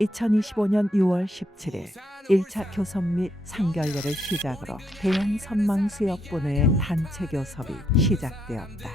2025년 6월 17일 1차 교섭 및 상결례를 시작으로 대형 선망 수역 분회의 단체 교섭이 시작되었다.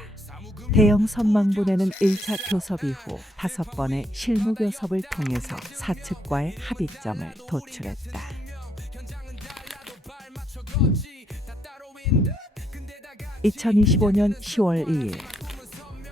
대형 선망 분회는 1차 교섭 이후 다섯 번의 실무 교섭을 통해서 사측과의 합의점을 도출했다. 2025년 10월 2일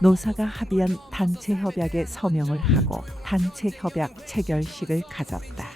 노사가 합의한 단체 협약에 서명을 하고 단체 협약 체결식을 가졌다.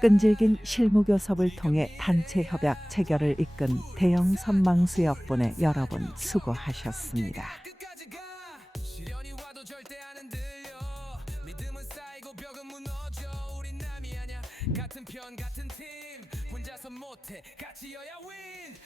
끈질긴 실무 교섭을 통해 단체 협약 체결을 이끈 대형 선망수역분의 여러분 수고하셨습니다. 같은 편 같은 팀 혼자서 못해 같이여야 win